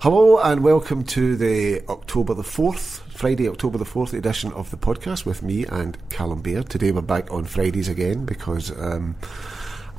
Hello and welcome to the October the 4th, Friday, October the 4th edition of the podcast with me and Callum Baird. Today we're back on Fridays again because um,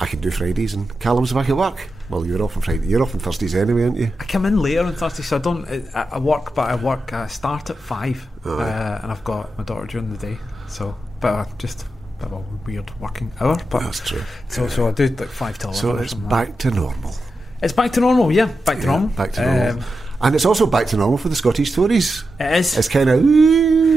I can do Fridays and Callum's back at work. Well, you're off on Friday. You're off on Thursdays anyway, aren't you? I come in later on Thursday, so I don't. I, I work, but I work. I start at five, Oh, uh, and I've got my daughter during the day. So, but uh, just a bit of a weird working hour. But That's true. so, so I do like five till. So it's back to normal. It's back to normal. Yeah, back to Yeah, normal. Back to normal. Um, and it's also back to normal for the Scottish Tories. it is. It's kind of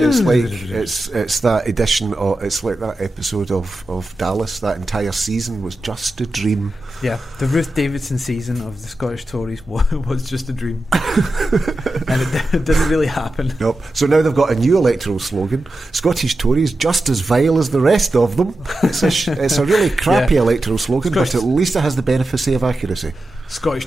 it's like it's it's that edition or it's like that episode of, of Dallas. That entire season was just a dream. Yeah, the Ruth Davidson season of the Scottish Tories was, just a dream, and it, it didn't really happen. Nope. So now they've got a new electoral slogan: Scottish Tories just as vile as the rest of them. It's a sh- it's a really crappy Yeah. electoral slogan, Scottish- but at least it has the benefit of accuracy. Scottish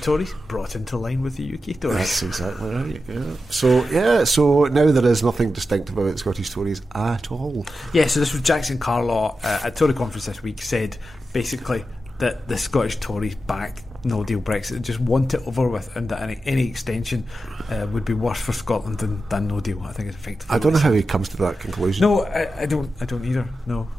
Tories brought into line with the UK Tories. That's exactly right. Yeah. So yeah, so now there is nothing distinctive about Scottish Tories at all. Yeah, so this was Jackson Carlaw uh, at Tory conference this week said basically that the Scottish Tories back no deal Brexit, and just want it over with, and that any, any extension uh, would be worse for Scotland than, than no deal. I think it's effectively. I don't know how he comes to that conclusion. No, I, I don't. I don't either. No,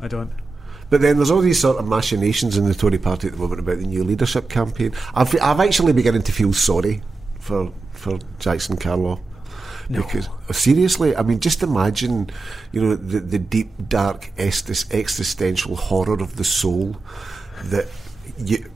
I don't. But then there's all these sort of machinations in the Tory party at the moment about the new leadership campaign. I've, I've actually beginning to feel sorry for for Jackson Carlaw. No. Because seriously, I mean, just imagine, you know, the, the deep, dark, existential horror of the soul that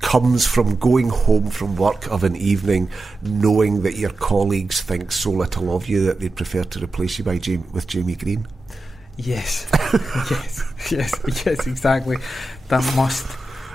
comes from going home from work of an evening, knowing that your colleagues think so little of you that they'd prefer to replace you by Jamie, with Jamie Greene. Yes, yes, yes, yes. Exactly. That must.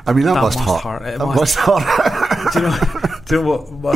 I mean, that, That must, must hurt. hurt. It That must- must hurt. Do you know? do you know what?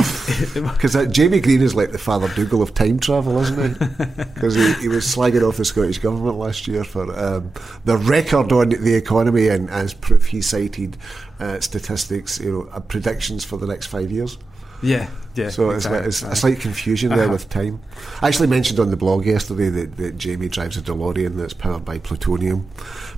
Because Jamie Greene is like the Father Dougal of time travel, isn't he? Because he, he was slagging off the Scottish Government last year for um, the record on the economy, and as proof, he cited uh, statistics, you know, uh, predictions for the next five years. yeah, yeah. So it's, like, it's a slight confusion there Uh-huh. with time. I actually mentioned on the blog yesterday that, that Jamie drives a DeLorean that's powered by plutonium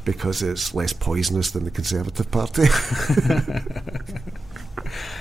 because it's less poisonous than the Conservative Party.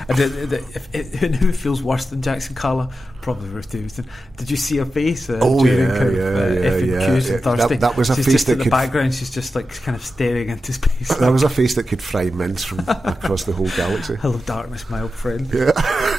And the, the, if, it, who feels worse than Jackson Carlaw? Probably Ruth Davidson. Did you see her face? Uh, Oh, yeah, kind of, yeah, uh, yeah, yeah? That- that was a she's face just that in the background. She's just like kind of staring into space. that was a face that could fry mince from across the whole galaxy. Hello, darkness, my old friend. Yeah.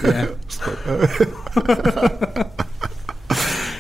Yeah.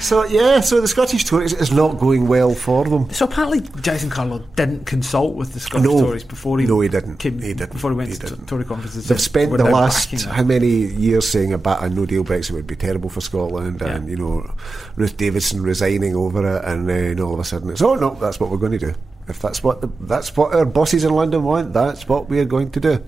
So yeah, so the Scottish Tories is not going well for them. So apparently, Jason Carlaw didn't consult with the Scottish No. Tories before he No, he didn't. Came, He didn't. before he went He to. Tory conferences. They've spent the last how many years saying about a no deal Brexit would be terrible for Scotland, and you know Ruth Davidson resigning over it, and then all of a sudden it's oh no, that's what we're going to do. If that's what the, that's what our bosses in London want, that's what we are going to do.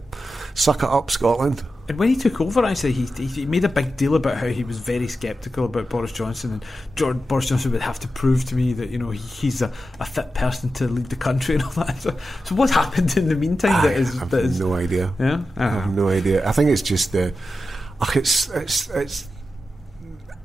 Suck it up, Scotland. And when he took over, actually, he, he, he made a big deal about how he was very sceptical about Boris Johnson, and George, Boris Johnson would have to prove to me that you know he, he's a, a fit person to lead the country and all that. So, so what happened in the meantime? I that is, have that is no idea. yeah. I have uh-huh. no idea. I think it's just the. ugh, it's it's it's.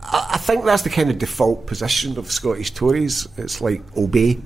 I I think that's the kind of default position of Scottish Tories. It's like obey.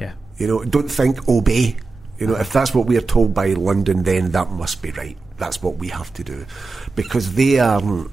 yeah. You know, don't think obey. You know, uh-huh. if that's what we are told by London, then that must be right. That's what we have to do, because they aren't.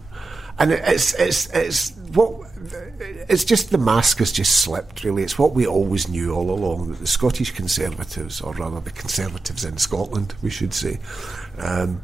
And it's it's it's what it's just the mask has just slipped. Really, it's what we always knew all along that the Scottish Conservatives, or rather the Conservatives in Scotland, we should say, um,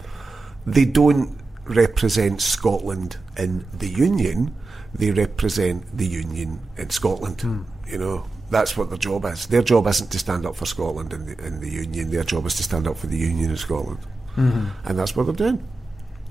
they don't represent Scotland in the Union. They represent the Union in Scotland. You know, that's what their job is. Their job isn't to stand up for Scotland in the, in the Union. Their job is to stand up for the Union in Scotland, and that's what they're doing.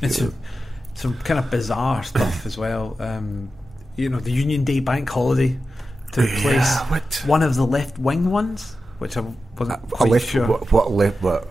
It's some, some kind of bizarre stuff as well. Um, you know, the Union Day bank holiday to Yeah, what? one of the left wing ones, which I wasn't A quite left, sure. what, what left? What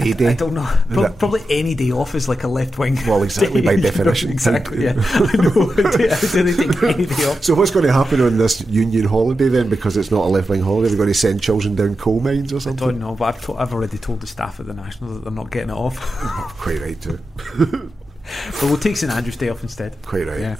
I don't know. Pro- probably any day off is like a left wing. Well, exactly, by day, you know, definition. exactly. Yeah, I know. I do- I think any day off. So what's going to happen on this Union holiday then? Because it's not a left wing holiday, they're going to send children down coal mines or something. I don't know, but I've, to- I've already told the staff at the National that they're not getting it off. Quite right too. but we'll take St Andrew's Day off instead. Quite right. Yeah.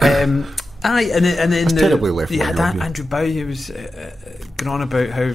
Um, aye, and then, and then the- terribly left Yeah, wing that. Andrew Bowie was uh, uh, going on about how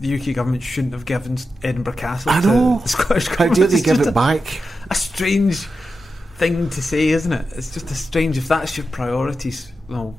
the UK government shouldn't have given Edinburgh Castle. I to know. the Scottish How government. dare they give it a, back? A strange thing to say, isn't it? It's just a strange. If that's your priorities, well,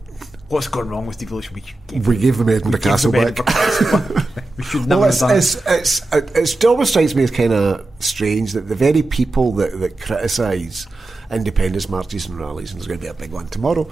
what's gone wrong with devolution? We gave, We gave them Edinburgh Castle them back. Edinburgh Castle back. we should never Well, have it's, it's, it's, it, always strikes me as kind of strange that the very people that, that criticise independence marches and rallies, and there's going to be a big one tomorrow,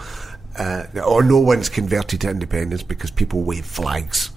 uh, or no one's converted to independence because people wave flags.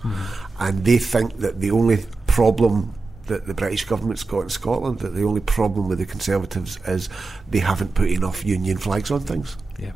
And they think that the only problem that the British government's got in Scotland, that the only problem with the Conservatives is they haven't put enough Union flags on things. Yeah.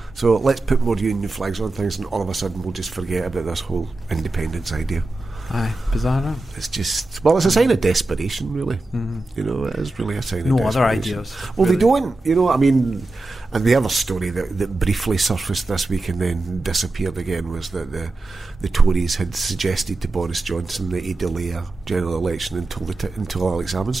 So let's put more Union flags on things, and all of a sudden we'll just forget about this whole independence idea. Aye, bizarre. huh? It's just well, it's a sign of desperation, really. Mm-hmm. You know, it is really a sign of desperation. No of other ideas, Well, they don't. You know, I mean, and the other story that, that briefly surfaced this week and then disappeared again was that the the Tories had suggested to Boris Johnson that he delay a general election until the t- until Alex Salmond's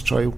trial.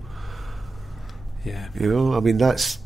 Yeah. You know, I mean that's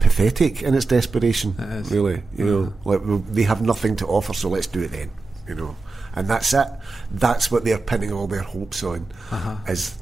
pathetic in its desperation. It is. Really, you know, mm-hmm. like they have nothing to offer, so let's do it then. You know, and that's it. That's what they're pinning all their hopes on, Uh-huh. is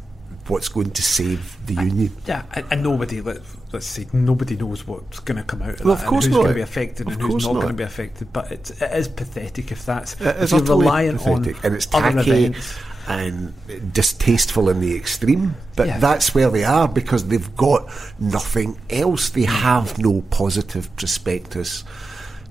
what's going to save the union. Yeah, and, and nobody, let, let's say, nobody knows what's going to come out of Well, that of course and who's not. going to be affected Of and who's course not, not. going to be affected. But it's, it is pathetic if that's It if is you're utterly relying pathetic, on and it's other tacky events. and distasteful in the extreme. But Yeah. that's where they are because they've got nothing else. They have no positive prospectus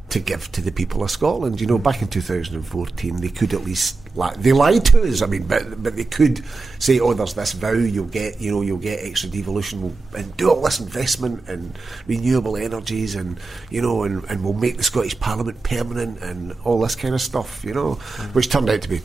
to give to the people of Scotland. You know, back in 2014, they could at least they lied to us. I mean, but but they could say, "Oh, there's this vow you'll get. You know, you'll get extra devolution we'll, and do all this investment in renewable energies, and you know, and, and we'll make the Scottish Parliament permanent and all this kind of stuff. You know, mm. which turned out to be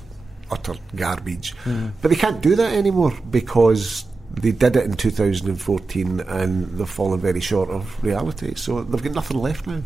utter garbage. Mm. But they can't do that anymore because they did it in 2014 and they've fallen very short of reality. So they've got nothing left now.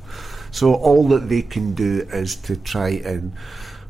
So all that they can do is to try and,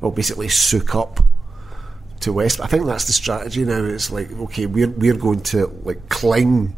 well, basically soak up to West. I think that's the strategy now. It's like, okay, we're we're going to like cling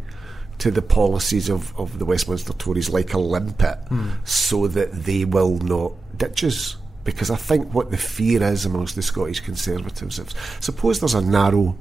to the policies of, of the Westminster Tories like a limpet so that they will not ditch us. Because I think what the fear is amongst the Scottish Conservatives, is suppose there's a narrow,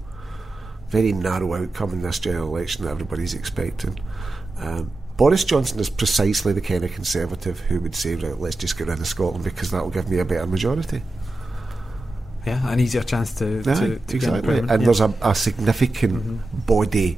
very narrow outcome in this general election that everybody's expecting. Um, Boris Johnson is precisely the kind of Conservative who would say, right, let's just get rid of Scotland because that will give me a better majority. Yeah, an easier chance to, to, to get exactly. And yeah. there's a, a significant mm-hmm. body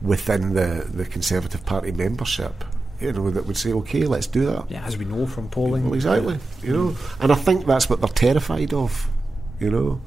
within the, the Conservative Party membership, you know, that would say, okay, let's do that. yeah, as we know from polling. Well, exactly. You know, mm-hmm. and I think that's what they're terrified of. You know,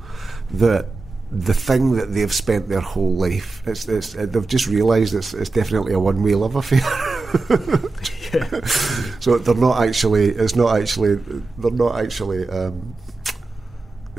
that the thing that they've spent their whole life, it's, it's, they've just realised it's, it's definitely a one-way love affair. so they're not actually. It's not actually. They're not actually. Um,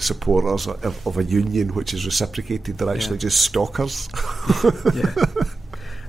supporters of, of a union which is reciprocated they're actually Yeah. just stalkers yeah.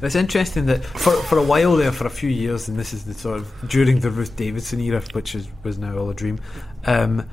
It's interesting that for for a while there, for a few years, and this is the sort of during the Ruth Davidson era, which is was now all a dream. Um,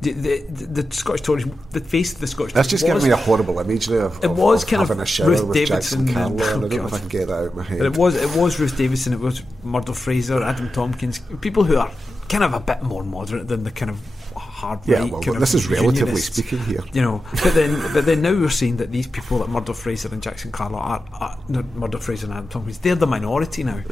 the, the, the Scottish Tories, the face of the Scottish that's Tories just was, giving me a horrible imagery of, It was of kind of having a shower Ruth with Davidson Jackson and- Carlaw and I oh, don't know if I can get that out of my head But it was it was Ruth Davidson, it was Murdo Fraser, Adam Tomkins, people who are kind of a bit more moderate than the kind of hard Yeah, right. well, kind this is relatively speaking here. You know, but then but then now we're seeing that these people like Murdo Fraser and Jackson Carlaw are, are no, Murdo Fraser and Adam Tomkins, they're the minority now,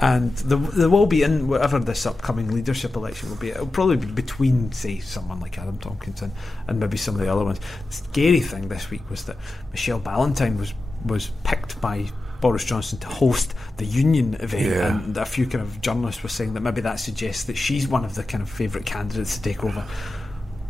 and the, there will be in whatever this upcoming leadership election will be. It'll probably be between say someone like Adam Tomkins and, and maybe some of the other ones. The scary thing this week was that Michelle Ballantyne was was picked by. Boris Johnson to host the union event, Yeah. and a few kind of journalists were saying that maybe that suggests that she's one of the kind of favourite candidates to take over.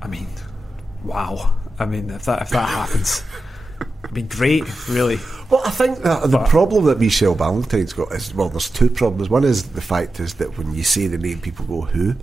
I mean, wow. I mean, if that if that happens, it'd be great, really. Well, I think that the problem that Michelle Ballantyne's got is well, there's two problems. One is the fact is that when you say the name, people go who.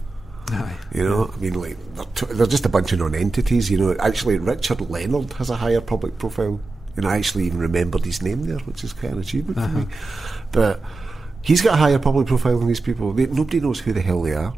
Aye. You know, I mean, like they're, t- they're just a bunch of non-entities. You know, actually, Richard Leonard has a higher public profile. Know, I actually even remembered his name there, which is quite an achievement for me. But he's got a higher public profile than these people. They, nobody knows who the hell they are.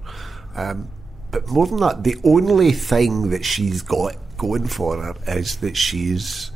Um, but more than that, the only thing that she's got going for her is that she's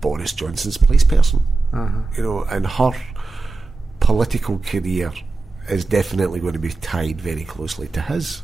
Boris Johnson's place person. You know, and her political career is definitely going to be tied very closely to his.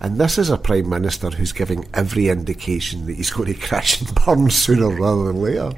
And this is a Prime Minister who's giving every indication that he's going to crash and burn sooner rather than later.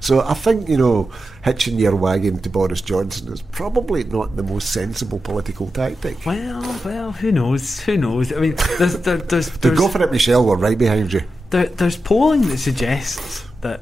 So I think you know hitching your wagon to Boris Johnson is probably not the most sensible political tactic. Well, well, who knows? Who knows? I mean, there's there, there's, To there's go for it, Michelle. We're right behind you. there, there's polling that suggests that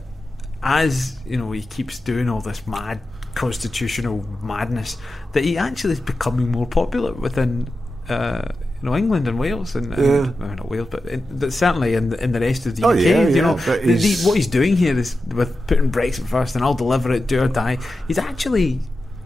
as you know he keeps doing all this mad constitutional madness, that he actually is becoming more popular within uh, you know England and Wales and, and Yeah. well, not Wales, but, in, but certainly in the, in the rest of the Oh, UK. yeah, you yeah, know, but the- the- what he's doing here is with putting Brexit first and I'll deliver it, do or die. He's actually.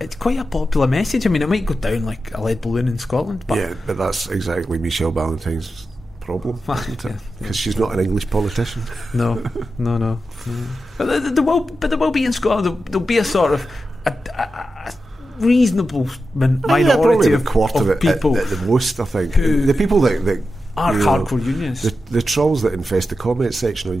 It's quite a popular message. I mean, it might go down like a lead balloon in Scotland, but yeah, but that's exactly Michelle Ballantyne's problem? Because she's not an English politician. No, no, no. But there, there will, but there will be in Scotland. There'll, there'll be a sort of a, a, a reasonable yeah, minority probably of, quarter of of it uh, people at, at the most. I think the people that, that are you know, hardcore unionists. the, the trolls that infest the comment section on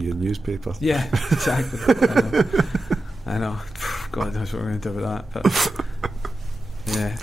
your newspaper. yeah, exactly. I know. I know. God knows what we're going to do with that. But yeah,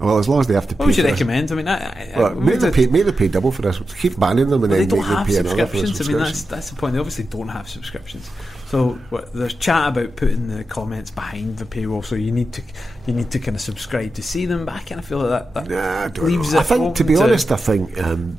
Well, as long as they have to. what pay would you for this. recommend? I mean, I, I, Well, make them pay, make them pay double for this. Keep banning them and Well, they don't have pay another for subscriptions. I mean, that's that's the point. They obviously don't have subscriptions. So what, there's chat about putting the comments behind the paywall. So you need to you need to kind of subscribe to see them. But I kind of feel that that Nah, I leaves. I think, to be open honest, I think um,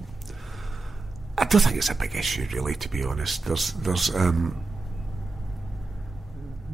I don't think it's a big issue, really. To be honest, there's there's um,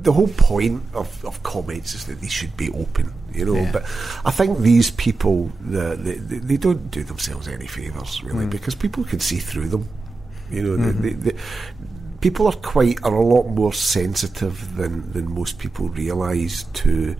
the whole point of, of comments is that they should be open, you know. Yeah. But I think these people, the, they, they, they don't do themselves any favours, Mm. really, because people can see through them. You know, they, they, they, people are quite are a lot more sensitive than than most people realise to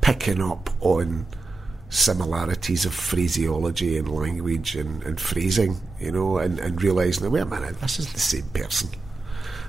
picking up on similarities of phraseology and language and, and phrasing, you know, and, and realising that, wait a minute, this is the same person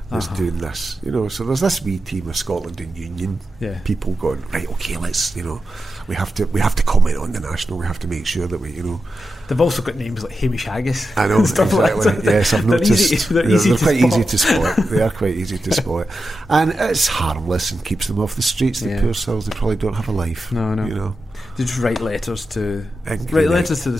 that's Uh-huh. doing this, you know. So there's this wee team of Scotland and Union Yeah. people going, right, okay, let's, you know, we have to we have to comment on the national, we have to make sure that we, you know, They've also got names like Hamish Haggis. I know stuff like that. yes, I've They're noticed. Easy, they're they're they're quite spot. easy to spot. They are quite easy to spot, and it's harmless and keeps them off the streets. The Yeah. poor souls, they probably don't have a life. No, no. You know, They just write letters to And- write letters to the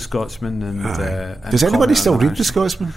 Scotsman and. Uh, and Does anybody still read the Scotsman?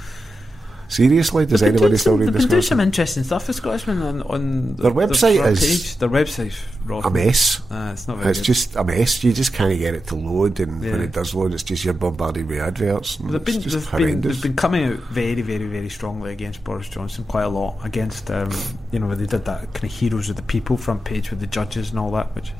Seriously, does They've anybody still some- read They've the been doing some interesting stuff for Scotsman on, on Their website front is page. Their website's rotten. A mess. It's not very It's good. just a mess. You just can't get it to load, and when it does load, it's just you're bombarded with adverts. and They've been, it's just they've, been, horrendous. they've been coming out very, very, very strongly against Boris Johnson, quite a lot. Against, um, you know, where they did that kind of Heroes of the People front page with the judges and all that. Which,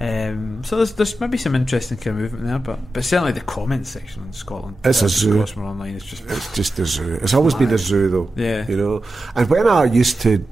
um, so there's, there's maybe some interesting kind of movement there, but but certainly the comment section in Scotland, It's a uh, zoo. Online is just It's just a zoo. It's always been a zoo, though. Yeah. You know, and when I used to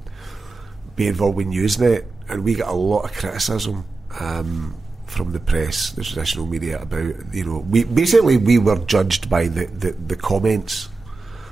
be involved with Newsnet, and we got a lot of criticism um, from the press, the traditional media, about you know, we basically we were judged by the the, the comments.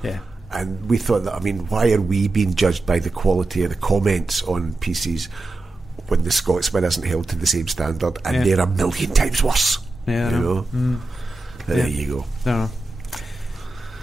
yeah. And we thought that, I mean, why are we being judged by the quality of the comments on PCs when the Scotsman isn't held to the same standard and Yeah. they're a million times worse? Yeah, You know. know? Mm. There Yeah. you go. I don't know.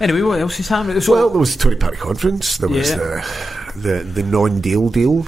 Anyway, what else is happening? So, Well, there was the Tory Party conference. There was the, the the non-deal deal.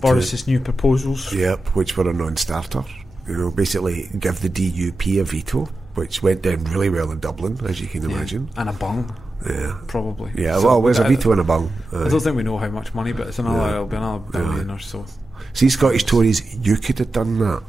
Boris's new proposals. Yep, which were a non-starter. You know, basically give the DUP a veto, which went down really well in Dublin, as you can Yeah. imagine. And a bung, Yeah, probably. yeah. So, well, there's a veto in a bung. I don't think we know how much money, but it's another. Yeah. It'll be another billion or so. See, Scottish Tories, you could have done that.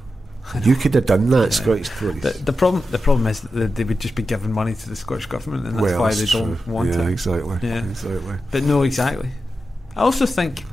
You could have done that, Scottish Tories. The, the problem, the problem is that they would just be giving money to the Scottish government, and that's well, why that's they don't want yeah, it. exactly. Yeah. exactly. But no, exactly. I also think,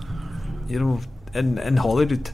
you know, in in Holyrood,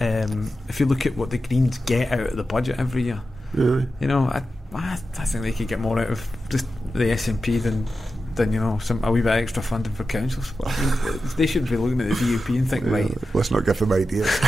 um, if you look at what the Greens get out of the budget every year, Yeah. you know, I I, I think they could get more out of just the SNP than than you know some a wee bit extra funding for councils. But I mean, they shouldn't be looking at the DUP and think, right, Yeah, Let's not give them ideas.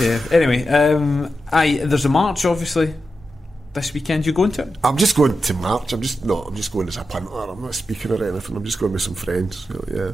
yeah. Anyway, um, aye, there's a march obviously this weekend. You going to it? I'm just going to March. I'm just not. I'm just going as a punter. I'm not speaking or anything. I'm just going with some friends. So, yeah.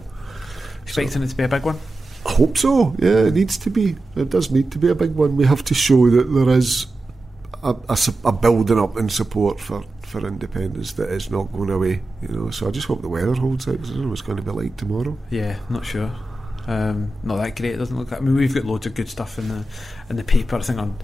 Expecting it to be a big one. I hope so. Yeah, it needs to be. It does need to be a big one. We have to show that there is a, a, a building up in support for, for independence that is not going away. You know, so I just hope the weather holds out. 'cause I don't know what it's going to be like tomorrow. Yeah, not sure. Um, not that great. It doesn't look. I mean, we've got loads of good stuff in the in the paper. I think on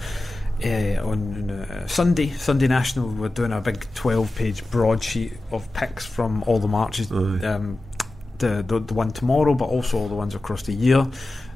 uh, on uh, Sunday, Sunday National, we're doing a big twelve-page broadsheet of pics from all the marches um, the, the the one tomorrow, but also all the ones across the year.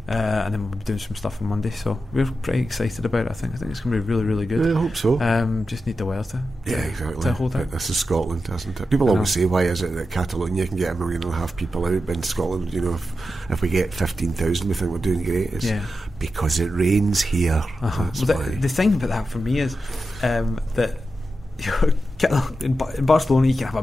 Uh, and then we'll be doing some stuff on Monday, so we're pretty excited about it. I think I think it's going to be really, really good. Yeah, I hope so. Um, just need the weather to, yeah, exactly. to hold out. This is Scotland, isn't it? People always say, why is it that Catalonia can get a million and a half people out, but in Scotland, you know, if, if we get 15,000, we think we're doing great. It's Yeah. because it rains here. Uh-huh. Well, the, the thing about that for me is um, that you know, in, in Barcelona you can have a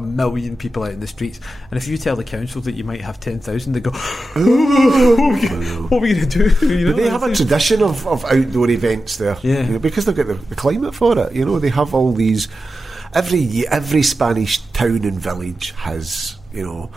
million people out in the streets, and if you tell the council that you might have ten thousand, they go, "What are we gonna- what are we going to do?" You know, they have a tradition of, of outdoor events there, Yeah. you know, because they've got the, the climate for it. You know, they have all these. Every every Spanish town and village has you know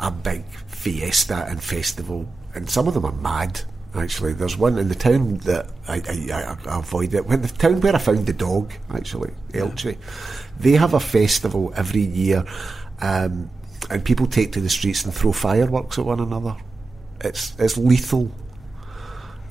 a big fiesta and festival, and some of them are mad. Actually, there's one in the town that I, I, I, avoid it. When the town where I found the dog, actually, Elche, they have a festival every year, um, and people take to the streets and throw fireworks at one another. It's it's lethal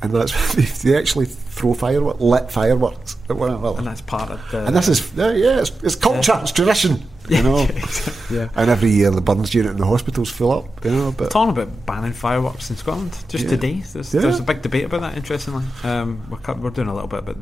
and that's they, they actually throw fireworks, lit fireworks another. and that's part of the. And this is yeah, yeah it's, it's culture, it's tradition, you know. yeah. And every year the burns unit in the hospitals fill up, you know. But Talking about banning fireworks in Scotland just Yeah. today. There's, Yeah. there's a big debate about that. Interestingly, um, we're, we're doing a little bit the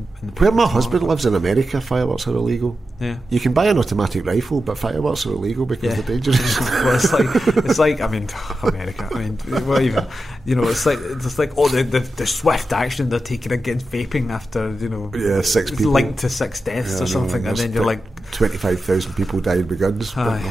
where my husband lives in America, fireworks are illegal. Yeah. You can buy an automatic rifle, but fireworks are illegal because Yeah. they're dangerous. well, it's like it's like I mean America. I mean, what even you know, it's like it's like oh the, the the swift action they're taking against vaping after you know Yeah, six people. linked to six deaths Yeah, or something, and then you're like, twenty-five thousand people died with guns. Aye.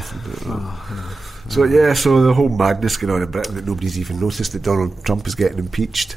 oh, So yeah, so the whole madness going on in Britain that nobody's even noticed that Donald Trump is getting impeached.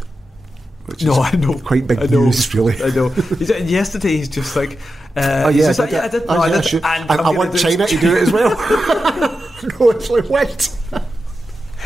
Which no, is I know, quite big I know, news, really. I know. And yesterday he's just like, uh, Oh yeah, just like, yeah, I Oh, no, I did, sure. and And I'm I want China to do it as well. no, it's like what?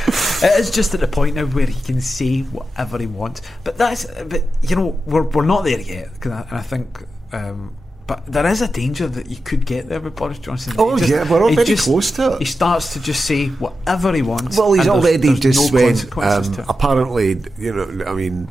It is just at the point now where he can say whatever he wants. But that's, but you know, we're we're not there yet. 'cause I, and I think, um, but there is a danger that you could get there with Boris Johnson. Oh, just- yeah, we're all very just- close to it. He starts to just say whatever he wants. Well, he's there's- already there's just no went. Um, apparently, you know, I mean,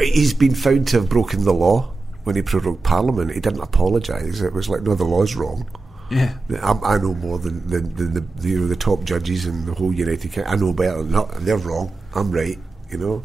he's been found to have broken the law when he prorogued Parliament. He didn't apologise. It was like, no, the law's wrong. Yeah. I'm, I know more than, than, than the, the you know the top judges in the whole United Kingdom. I know better. than Not, and they're wrong. I'm right. You know,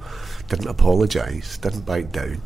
didn't apologise. Didn't back down.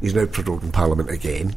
He's now proroguing Parliament again.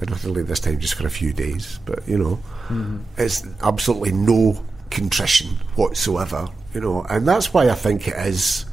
Admittedly, this time just for a few days. But you know, mm-hmm. it's absolutely no contrition whatsoever. You know, and that's why I think it is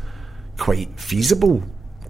quite feasible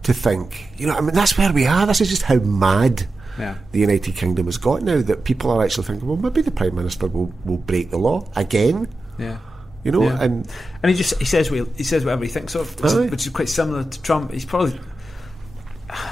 to think. You know, I mean, that's where we are. This is just how mad Yeah. the United Kingdom has got now that people are actually thinking, well, maybe the Prime Minister will, will break the law again. Yeah. You know, Yeah. and And he just he says what- he says whatever he thinks of, which, is, which is quite similar to Trump. He's probably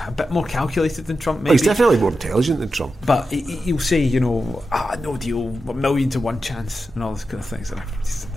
a bit more calculated than Trump. Maybe. well, he's definitely more intelligent than Trump. But he- he- he'll say, you know, ah, no deal, a million to one chance, and all this kind of things. And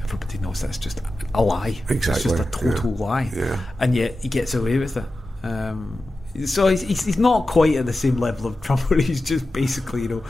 everybody knows that's just a lie. Exactly, It's just a total yeah. lie. Yeah. And yet he gets away with it. Um, so he's, he's, he's not quite at the same level of Trump, where he's just basically, you know,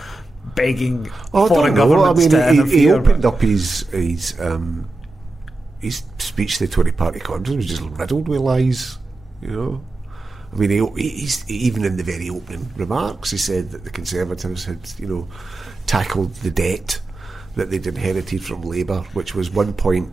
begging Oh, I for a don't know. I mean, to he, he opened up his his um, his speech to the Tory Party conference was just riddled with lies. You know, I mean, he, he's even in the very opening remarks, he said that the Conservatives had, you know, tackled the debt that they'd inherited from Labour, which was one point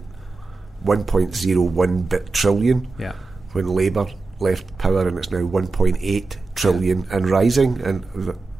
one point zero one bit trillion. Yeah. when Labour left power, and it's now one point eight trillion and rising. And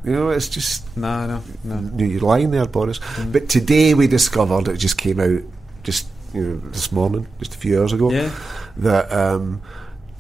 you know, it's just No, no, no. you're lying there, Boris. But today we discovered it just came out just you know this morning, just a few hours ago, Yeah. that um,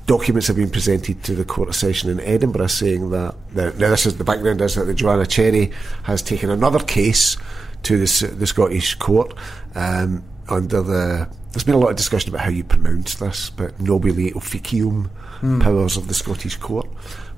documents have been presented to the Court of Session in Edinburgh saying that, that now this is the background is that the Joanna Cherry has taken another case to the, the Scottish Court um, under the. There's been a lot of discussion about how you pronounce this, but nobile officium hmm. powers of the Scottish Court,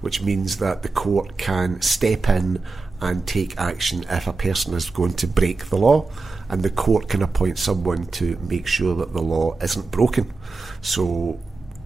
which means that the court can step in and take action if a person is going to break the law, and the court can appoint someone to make sure that the law isn't broken. So,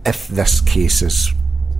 if this case is,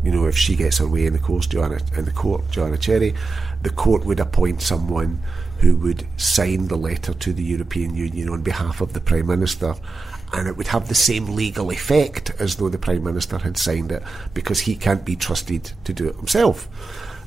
you know, if she gets her way in the court, Joanna in the court, Joanna Cherry, the court would appoint someone who would sign the letter to the European Union on behalf of the Prime Minister. And it would have the same legal effect as though the Prime Minister had signed it because he can't be trusted to do it himself.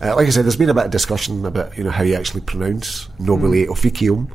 Uh, like I said, there's been a bit of discussion about you know how you actually pronounce nobile officium.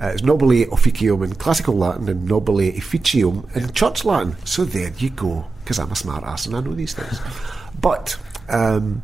Uh, it's nobile officium in classical Latin and nobile officium in church Latin. So there you go, because I'm a smart ass and I know these things. But um,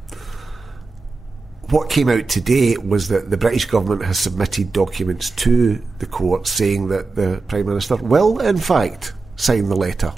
what came out today was that the British government has submitted documents to the court saying that the Prime Minister will, in fact, sign the letter,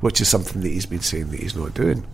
which is something that he's been saying that he's not doing.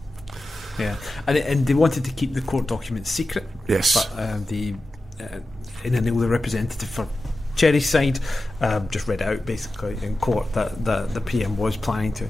Yeah, and, and they wanted to keep the court documents secret. Yes. But uh, the uh, in an the representative for Cherry's side um, just read out basically in court that, that the PM was planning to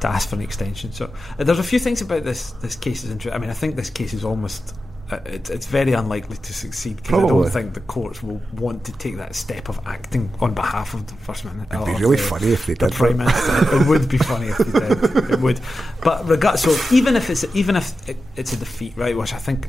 to ask for an extension. So uh, there's a few things about this this case is interesting. I mean, I think this case is almost. Uh, it's, it's very unlikely to succeed because I don't think the courts will want to take that step of acting on behalf of the first minister. It'd be really the- funny if they the did prime minister. it would be funny if they did. It would. But regard so even if it's even if it, it's a defeat, right? Which I think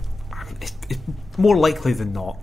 it's, it's more likely than not.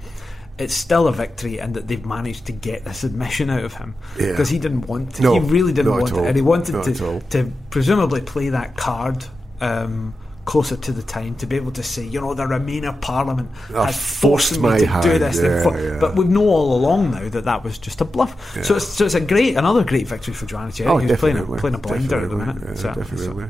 It's still a victory, and that they've managed to get this admission out of him Yeah. because he didn't want to. No, he really didn't want it, and he wanted Not to to presumably play that card. Um, Closer to the time to be able to say, you know, the Remainer Parliament I has forced forced me to do this. yeah, For- yeah. But we know all along now that that was just a bluff. So, it's, so it's a great, another great victory for Joanna Cherry, Oh, who's playing a, playing a blinder at the minute. yeah, so, definitely.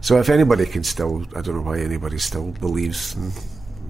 So if anybody can still, I don't know why anybody still believes in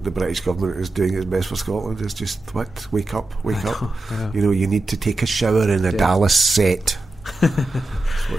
the British government is doing its best for Scotland. Is just what? Wake up, wake I up. know, know. You know, you need to take a shower in a Dallas set.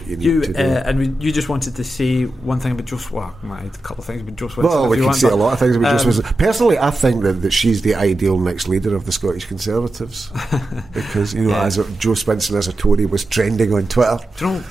You need You to uh, and we, you just wanted to say one thing about Jo. Sw- Well, a couple of things about Swinson. well, we can want, say a lot of things about um, Jo Swinson. Personally, I think that, that she's the ideal next leader of the Scottish Conservatives because you know, Yeah. as a, Jo Swinson as a Tory was trending on Twitter. Do you know,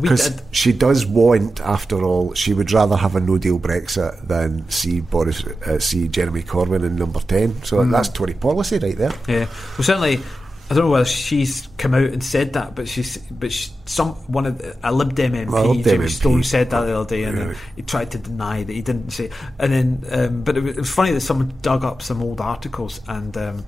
Because did. she does want, after all, she would rather have a no deal Brexit than see Boris, uh, see Jeremy Corbyn in number ten. So Mm. that's Tory policy right there. Yeah, well, certainly. I don't know whether she's come out and said that, but she's but she, some one of the, a Lib Dem MP, Well, Lib Dem Jamie MP, Stone, said that the other day, and yeah. then he tried to deny that he didn't say. And then, um, but it was, it was funny that someone dug up some old articles and. Um,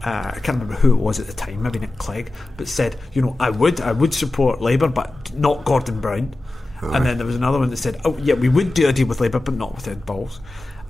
uh, I can't remember who it was at the time, maybe Nick Clegg, but said, you know, I would, I would support Labour, but not Gordon Brown. And then there was another one that said, oh yeah, we would do a deal with Labour, but not with Ed Balls.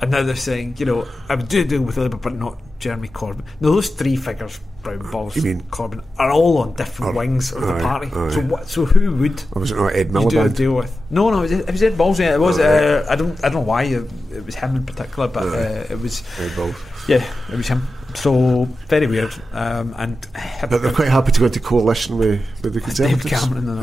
And now they're saying, you know, I would do a deal with Labour, but not Jeremy Corbyn. Now those three figures, Brown, Balls, You mean- Corbyn, are all on different Are- wings of the aye, party. aye. So what? So who would Or was it not Ed you do a Miliband? deal with? No, no, it was, it was Ed Balls. Yeah, it was. Oh, uh, I don't, I don't know why it, was him in particular, but uh, it was. Ed Balls. Yeah, it was him. So very weird. Um, and But they're quite happy to go into coalition with, with the David Conservatives. Cameron and,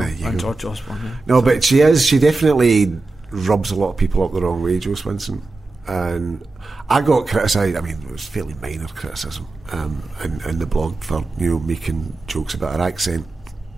There and. George Osborne. Yeah. No, but she is. She definitely rubs a lot of people up the wrong way, Jo Swinson. And I got criticised. I mean, it was fairly minor criticism um, in, in the blog for you know making jokes about her accent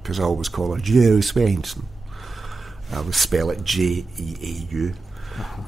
because I always call her Joe Swinson. I would spell it J E A U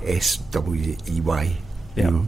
S W E Y. you know,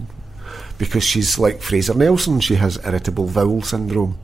Because she's like Fraser Nelson. She has irritable vowel syndrome.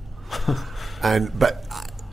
and but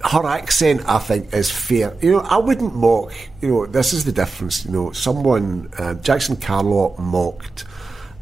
her accent, I think, is fair. You know, I wouldn't mock. You know, this is the difference. You know, someone uh, Jackson Carlaw mocked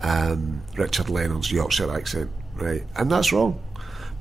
um, Richard Leonard's Yorkshire accent, right? And that's wrong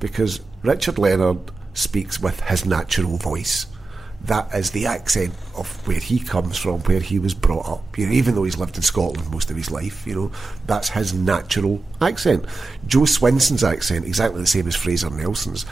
because Richard Leonard speaks with his natural voice. That is the accent of where he comes from, where he was brought up. You know, even though he's lived in Scotland most of his life, you know, that's his natural accent. Jo Swinson's accent, exactly the same as Fraser Nelson's,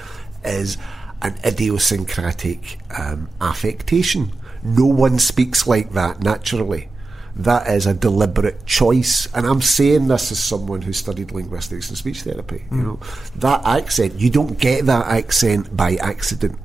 is an idiosyncratic um, affectation. No one speaks like that naturally. That is a deliberate choice, and I'm saying this as someone who studied linguistics and speech therapy. You know, that accent you don't get that accent by accident.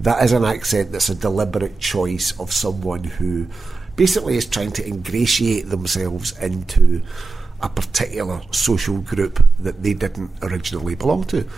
That is an accent that's a deliberate choice of someone who basically is trying to ingratiate themselves into a particular social group that they didn't originally belong to.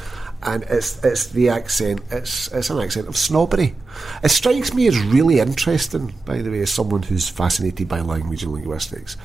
And it's it's the accent it's it's an accent of snobbery. It strikes me as really interesting, by the way, as someone who's fascinated by language and linguistics.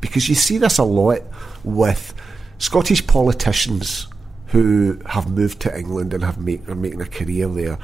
Because you see this a lot with Scottish politicians who have moved to England and have make, are making a career there,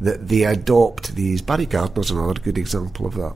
that they adopt these. Barry Gardiner's another good example of that,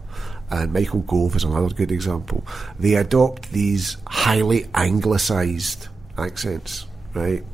and Michael Gove is another good example. They adopt these highly anglicised accents, right?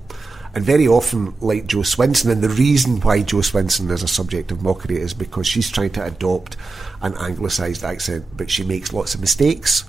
And very often, like Jo Swinson, and the reason why Jo Swinson is a subject of mockery is because she's trying to adopt an anglicised accent, but she makes lots of mistakes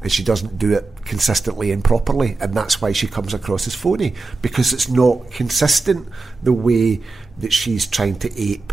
and she doesn't do it consistently and properly, and that's why she comes across as phony because it's not consistent the way that she's trying to ape,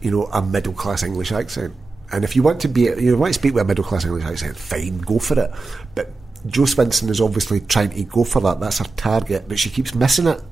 you know, a middle class English accent. And if you want to be, you to speak with a middle class English accent, fine, go for it. But Jo Swinson is obviously trying to go for that. That's her target, but she keeps missing it,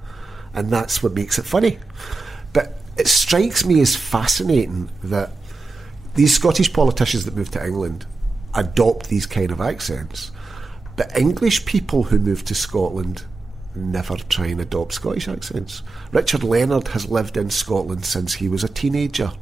and that's what makes it funny. But it strikes me as fascinating that these Scottish politicians that move to England adopt these kind of accents, but English people who move to Scotland never try and adopt Scottish accents. Richard Leonard has lived in Scotland since he was a teenager.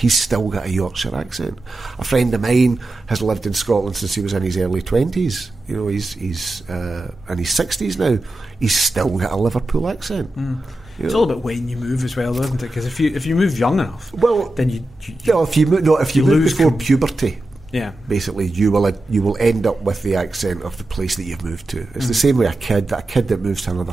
He's still got a Yorkshire accent. A friend of mine has lived in Scotland since he was in his early twenties. You know, he's he's uh, in his sixties now. He's still got a Liverpool accent. Mm. It's all about when you move as well, isn't it? Because if you if you move young enough, well, then you, you, you know, if you move, no, if you, you move before com- puberty, yeah, basically you will you will end up with the accent of the place that you've moved to. It's mm. the same way a kid a kid that moves to another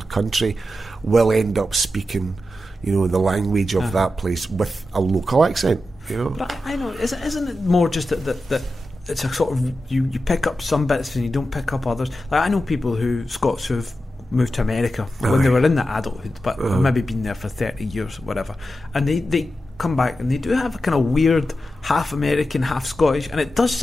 country will end up speaking, you know, the language of uh-huh. that place with a local accent. You know, but I, I know isn't isn't it more just that that. that it's a sort of you, you pick up some bits and you don't pick up others. Like I know people who Scots who've moved to America when they were in their adulthood, but uh-huh. maybe been there for thirty years or whatever, and they they come back and they do have a kind of weird half American, half Scottish, and it does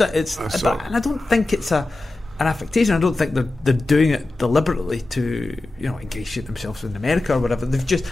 it's and I don't think it's a an affectation. I don't think they're they're doing it deliberately to you know ingratiate themselves in America or whatever. They've just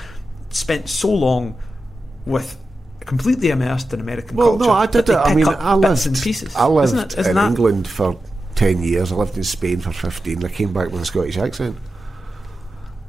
spent so long with completely immersed in American well, culture. Well, no, I did it. I mean, I lived, and pieces. I lived isn't it? Isn't in that? England for ten years. I lived in Spain for fifteen. I came back with a Scottish accent.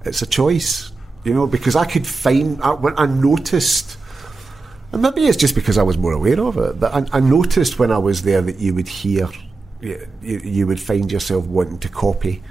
It's a choice, you know, because I could find I, when I noticed and maybe it's just because I was more aware of it. But I, I noticed when I was there that you would hear, you, you, would find yourself wanting to copy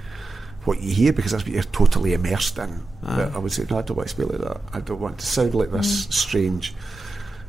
what you hear because that's what you're totally immersed in. Ah. I would say, no, I don't want to speak like that. I don't want to sound like this mm. strange.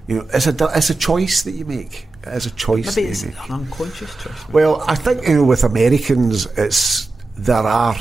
You know, it's a it's a choice that you make. It's a choice. Maybe it's an unconscious choice. Well, I think you know with Americans, it's there are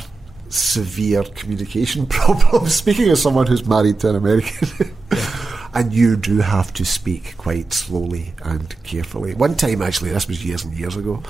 severe communication problems. Speaking as someone who's married to an American. yeah and you do have to speak quite slowly and carefully. One time, actually, this was years and years ago,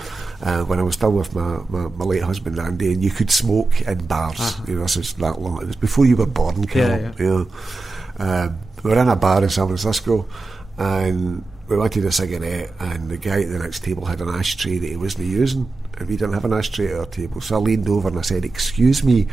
uh, when I was still with my, my, my, late husband Andy, and you could smoke in bars. Uh-huh. You know, this is that long. It was before you were born, Carol. Yeah, yeah. You know, um, we were in a bar in San Francisco, and we wanted a cigarette, and the guy at the next table had an ashtray that he wasn't using, and we didn't have an ashtray at our table. So I leaned over and I said, "Excuse me."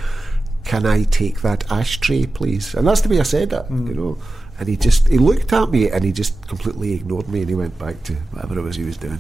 Can I take that ashtray, please? And that's the way I said it, mm. you know. And he just he looked at me and he just completely ignored me and he went back to whatever it was he was doing.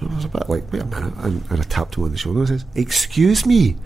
And I was a bit like, wait a minute, and, and I tapped him on the shoulder and says, "Excuse me,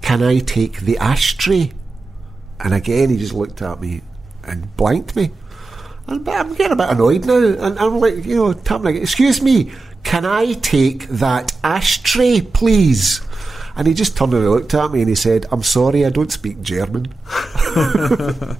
can I take the ashtray?" And again, he just looked at me and blanked me. And I'm getting a bit annoyed now, and I'm like, you know, tapping again. Excuse me, can I take that ashtray, please? And he just turned and looked at me and he said, I'm sorry, I don't speak German.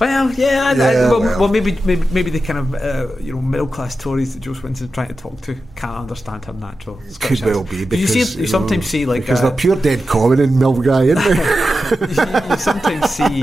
Well, yeah, yeah I, well, well, well, maybe, maybe maybe the kind of uh, you know middle class Tories that Jo Swinson's trying to talk to can't understand her natural. Scottish Could well be because you, see, you, you sometimes see like because uh, they're pure dead common in Milngavie, isn't they? you, you, sometimes see.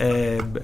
Um,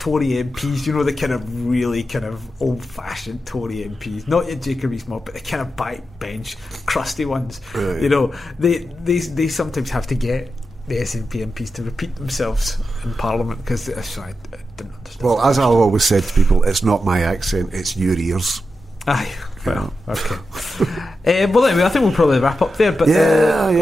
Tory MPs, you know, the kind of really kind of old fashioned Tory MPs, not your Jacob Rees-Mogg, but the kind of backbench, crusty ones. Right. You know, they, they they sometimes have to get the SNP MPs to repeat themselves in Parliament because uh, I, I didn't understand. Well, as I've always said to people, it's not my accent; it's your ears. Aye. Well, okay. uh, well, anyway, I think we'll probably wrap up there. But yeah, uh, yeah.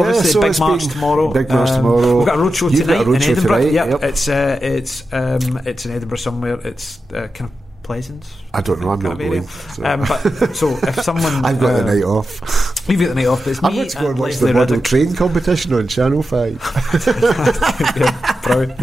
obviously, so big march tomorrow. Big march um, tomorrow. We've got a roadshow tonight road in Edinburgh. Tonight, yep. yep. It's uh, it's um, it's in Edinburgh somewhere. It's uh, kind of Pleasance. I don't know. I'm not going. So. Um, but, so if someone, I've got uh, the night off. You've got the night off. But it's I'm going to go and watch the model train competition on Channel Five. yeah, proud.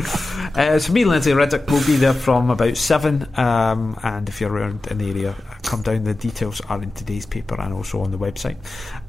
Uh, so me and Lesley Riddoch will be there from about seven, um, and if you're around in the area, come down. The details are in today's paper and also on the website.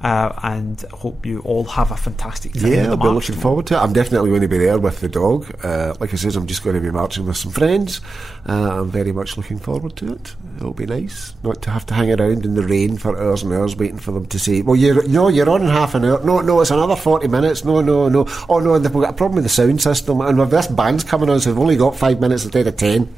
Uh, and hope you all have a fantastic time. Yeah, I'll be looking forward to it. I'm definitely going to be there with the dog. Uh, like I said, I'm just going to be marching with some friends. Uh, I'm very much looking forward to it. It'll be nice not to have to hang around in the rain for hours and hours waiting for them to say, "Well, you're no, you're on in half an hour." No, no, it's another forty minutes. No, no, no. Oh no, we've got a problem with the sound system, and with this band's coming on, so we've only got five minutes instead of ten.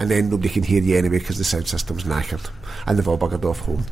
And then nobody can hear you anyway because the sound system's knackered, and they've all buggered off home.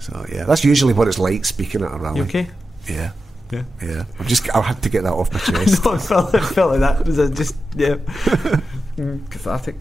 So yeah, that's usually what it's like speaking at a rally. You okay? Yeah, Yeah. yeah. I'm just. I had to get that off my chest. no, it felt, it felt like that. It was just yeah, Mm, cathartic.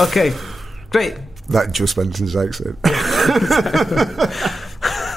Okay, great. that Jo Swinson's accent.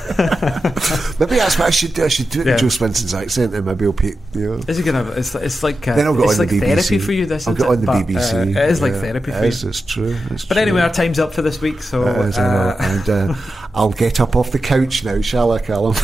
maybe that's what I should do. I should do it Yeah. in Jo Swinson's accent, and maybe I'll pay. You know. Is it gonna? It's it's like uh, Then I'll it's on like the BBC. therapy for you. This I'll get on the But, BBC. uh, it is like therapy for is, you. It's true. It's But true. anyway, our time's up for this week. So It is, I know. uh, and uh, I'll get up off the couch now, shall I, Callum?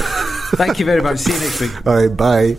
thank you very much. See you next week. All right, bye.